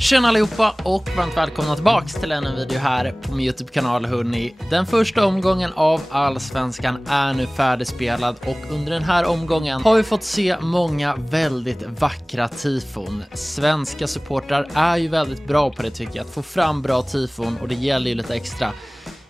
Tjena allihopa och varmt välkomna tillbaks till ännu en video här på min Youtube-kanal hörni. Den första omgången av Allsvenskan är nu färdigspelad och under den här omgången har vi fått se många väldigt vackra tifon. Svenska supportrar är ju väldigt bra på det tycker jag, att få fram bra tifon och det gäller ju lite extra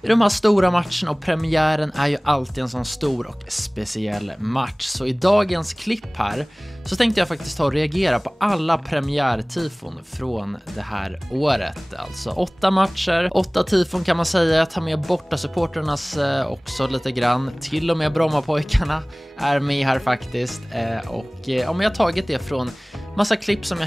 i de här stora matcherna och premiären är ju alltid en sån stor och speciell match. Så i dagens klipp här så tänkte jag faktiskt ta och reagera på alla premiärtifon från det här året. Alltså åtta matcher, åtta tifon kan man säga. Jag tar med bortasupportrarnas eh, också lite grann. Till och med Brommapojkarna är med här faktiskt. Eh, och eh, om jag tagit det från Massa klipp som jag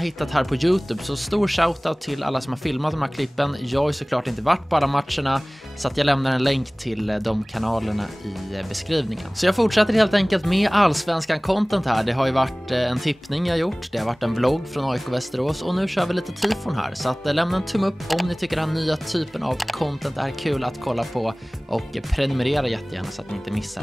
hittat här på Youtube, så stor shoutout till alla som har filmat de här klippen. Jag har ju såklart inte varit på alla matcherna, så att jag lämnar en länk till eh, de kanalerna i eh, beskrivningen. Så jag fortsätter helt enkelt med allsvenskan content här. Det har ju varit eh, en tippning jag gjort, det har varit en vlogg från AIK Västerås och nu kör vi lite tifon här. Så att lämna en tumme upp om ni tycker den här nya typen av content är kul att kolla på och prenumerera jättegärna så att ni inte missar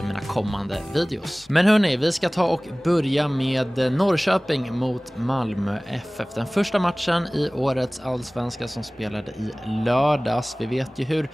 mina kommande videos. Men hörni, vi ska ta och börja med Norrköping mot Malmö Malmö FF. Den första matchen i årets allsvenska som spelade i lördags. Vi vet ju hur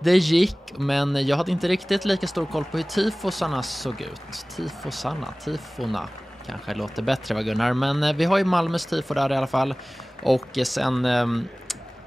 det gick, men jag hade inte riktigt lika stor koll på hur tifosarna såg ut. Tifosarna, tifona kanske låter bättre va Gunnar, men eh, vi har ju Malmös tifo där i alla fall och eh, sen ehm,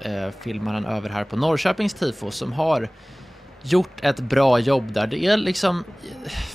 eh, filmar han över här på Norrköpings tifo som har gjort ett bra jobb där. Det är liksom,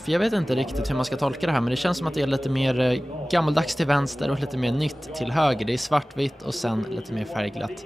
jag vet inte riktigt hur man ska tolka det här, men det känns som att det är lite mer eh, gammaldags till vänster och lite mer nytt till höger. Det är svartvitt och sen lite mer färgglatt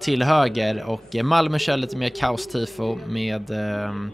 till höger och eh, Malmö kör lite mer kaos-tifo med, ehm,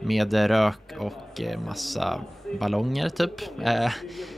med rök och eh, massa ballonger typ.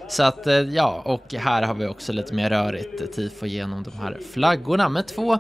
Så att ja, och här har vi också lite mer rörigt tifo genom de här flaggorna med två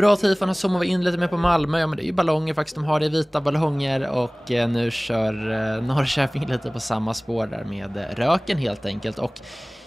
Bra tifon, zoomar vi in lite mer på Malmö, ja men det är ju ballonger faktiskt, de har det i vita ballonger och eh, nu kör eh, Norrköping lite på samma spår där med eh, röken helt enkelt. Och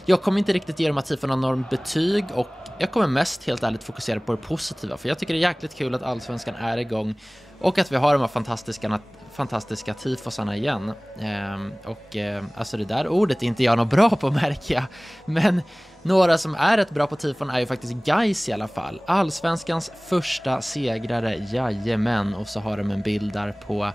jag kommer inte riktigt ge de här tifona någon betyg och jag kommer mest helt ärligt fokusera på det positiva för jag tycker det är jäkligt kul att Allsvenskan är igång och att vi har de här fantastiska, fantastiska tifosarna igen. Eh, och eh, alltså det där ordet är inte jag något bra på märker jag, men några som är rätt bra på tifon är ju faktiskt Geis i alla fall. Allsvenskans första segrare, jajamän. Och så har de en bild där på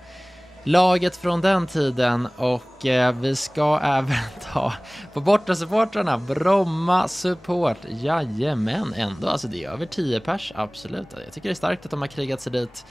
laget från den tiden och eh, vi ska även ta på bortasupportrarna. Bromma Support, jajamän ändå, alltså det är över 10 pers, absolut. Jag tycker det är starkt att de har krigat sig dit.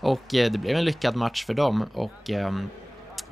Och eh, det blev en lyckad match för dem. Och eh,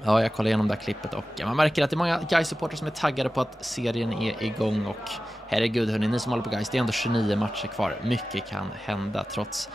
Ja, jag kollar igenom det här klippet och man märker att det är många Gais-supportrar som är taggade på att serien är igång. Och herregud hörni, ni som håller på Gais, det är ändå 29 matcher kvar. Mycket kan hända trots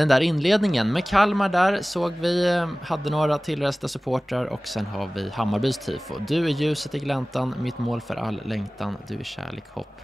den där inledningen. Med Kalmar där såg vi, hade några tillresta supportrar och sen har vi Hammarbys tifo. Du är ljuset i gläntan, mitt mål för all längtan, du är kärlek, hopp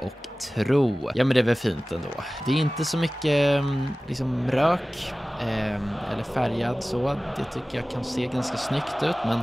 och tro. Ja men det är väl fint ändå. Det är inte så mycket mm, liksom rök eh, eller färgad så. Det tycker jag kan se ganska snyggt ut men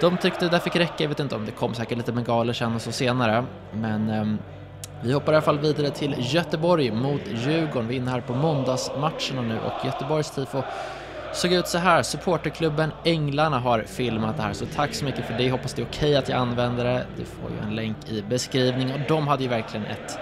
de tyckte det där fick räcka. Jag vet inte om det kom säkert lite bengaler sen och så senare. Men eh, vi hoppar i alla fall vidare till Göteborg mot Djurgården. Vi är inne här på måndagsmatcherna nu och Göteborgs tifo såg ut så här. Supporterklubben Änglarna har filmat det här, så tack så mycket för det. Hoppas det är okej okay att jag använder det. Du får ju en länk i beskrivningen och de hade ju verkligen ett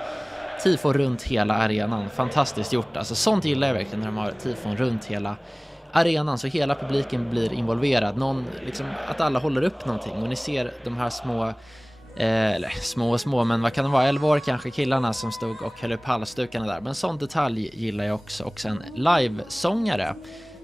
tifo runt hela arenan. Fantastiskt gjort alltså. Sånt gillar jag verkligen när de har tifon runt hela arenan så hela publiken blir involverad. Någon, liksom, att alla håller upp någonting och ni ser de här små Eh, eller små och små, men vad kan det vara? 11 år kanske killarna som stod och höll upp halsdukarna där. Men sån detalj gillar jag också. Och sen livesångare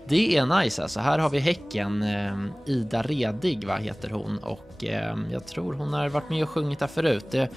det är nice alltså. Här har vi Häcken, eh, Ida Redig vad heter hon och eh, jag tror hon har varit med och sjungit där förut. Det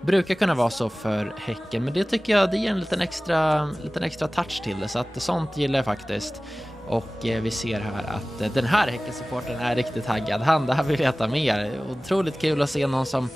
brukar kunna vara så för Häcken, men det tycker jag det ger en liten extra, liten extra touch till det, så att sånt gillar jag faktiskt. Och eh, vi ser här att eh, den här Häckensupporten är riktigt taggad. Han, det här vill jag ta med. Otroligt kul att se någon som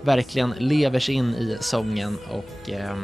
verkligen lever sig in i sången och eh,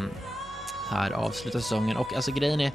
här avslutar säsongen. Och alltså grejen är,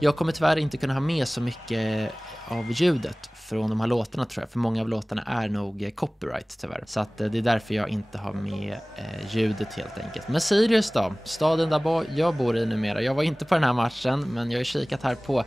jag kommer tyvärr inte kunna ha med så mycket av ljudet från de här låtarna tror jag, för många av låtarna är nog eh, copyright tyvärr. Så att eh, det är därför jag inte har med eh, ljudet helt enkelt. Men Sirius då, staden där jag bor i numera. Jag var inte på den här matchen, men jag har kikat här på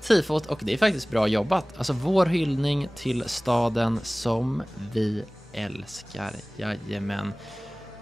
tifot och det är faktiskt bra jobbat. Alltså vår hyllning till staden som vi älskar, jajamän.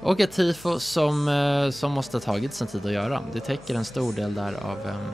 Och ett tifo som, eh, som måste ha tagit sin tid att göra. Det täcker en stor del där av, ehm,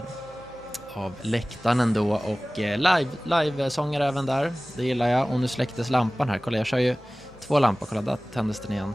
av läktaren ändå och eh, live, livesånger även där. Det gillar jag. Och nu släcktes lampan här. Kolla, jag kör ju två lampor. Kolla, där tändes den igen.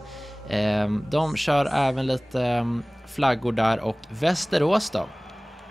Ehm, de kör även lite ehm, flaggor där och Västerås då.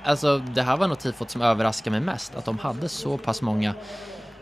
Alltså, det här var nog tifot som överraskade mig mest, att de hade så pass många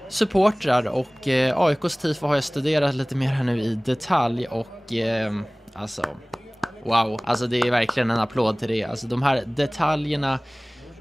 supportrar och eh, AIKs tifo har jag studerat lite mer här nu i detalj och eh, alltså wow, alltså det är verkligen en applåd till det. Alltså de här detaljerna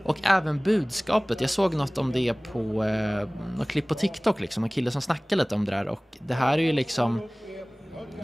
och även budskapet. Jag såg något om det på eh, något klipp på TikTok liksom, en kille som snackade lite om det där och det här är ju liksom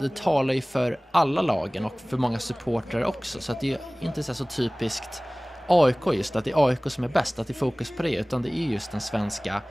det talar ju för alla lagen och för många supportrar också så att det är inte så, så typiskt AIK just, att det är AIK som är bäst, att det är fokus på det, utan det är just den svenska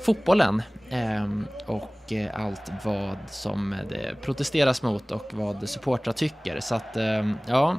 fotbollen ehm, eh, och allt vad som eh, det protesteras mot och vad supportrar tycker. Så att eh, ja,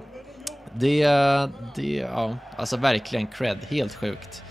det, det, ja, alltså verkligen cred, helt sjukt.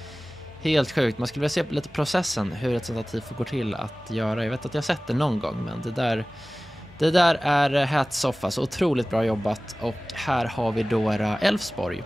Helt sjukt, man skulle vilja se lite processen, hur ett sånt här tifo går till att göra. Jag vet att jag sett det någon gång, men det där det där är hats off, alltså otroligt bra jobbat. Och här har vi då Elfsborg.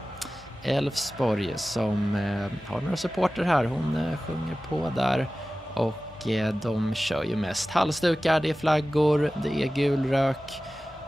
Elfsborg som eh, har några supporter här. Hon eh, sjunger på där. Och eh, de kör ju mest halsdukar, det är flaggor, det är gul rök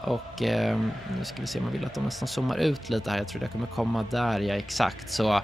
och eh, nu ska vi se, man vill att de nästan zoomar ut lite här. Jag tror det kommer komma där, ja exakt. Så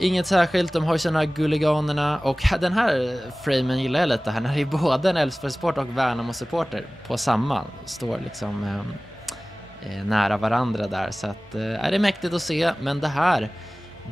inget särskilt, de har ju sina gulliganerna och den här framen gillar jag lite här när det är både en Elfsborgsupporter och Värnamo-supporter på samma. Står liksom eh, eh, nära varandra där. Så att, eh, är det mäktigt att se, men det här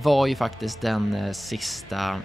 var ju faktiskt den eh, sista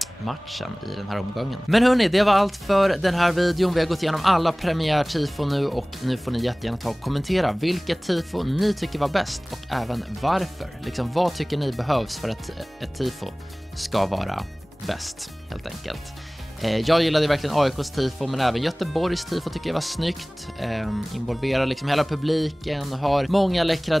matchen i den här omgången. Men hörni, det var allt för den här videon. Vi har gått igenom alla premiärtifon nu och nu får ni jättegärna ta och kommentera vilket tifo ni tycker var bäst och även varför. Liksom, vad tycker ni behövs för att ett tifo ska vara bäst, helt enkelt. Eh, jag gillade verkligen AIKs tifo, men även Göteborgs tifo tycker jag var snyggt. Ehm, involverar liksom hela publiken, har många läckra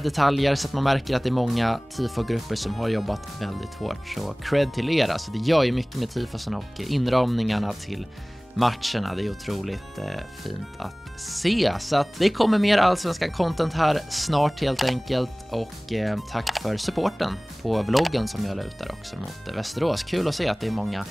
detaljer så att man märker att det är många tifogrupper som har jobbat väldigt hårt. Så cred till er, alltså det gör ju mycket med tifosen och inramningarna till matcherna. Det är otroligt eh, fint att se. Så att det kommer mer allsvenska content här snart helt enkelt och eh, tack för supporten på vloggen som jag la ut där också mot Västerås. Kul att se att det är många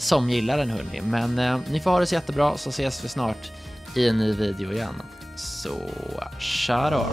som gillar den hörni. Men eh, ni får ha det så jättebra så ses vi snart i en ny video igen. Så tja då!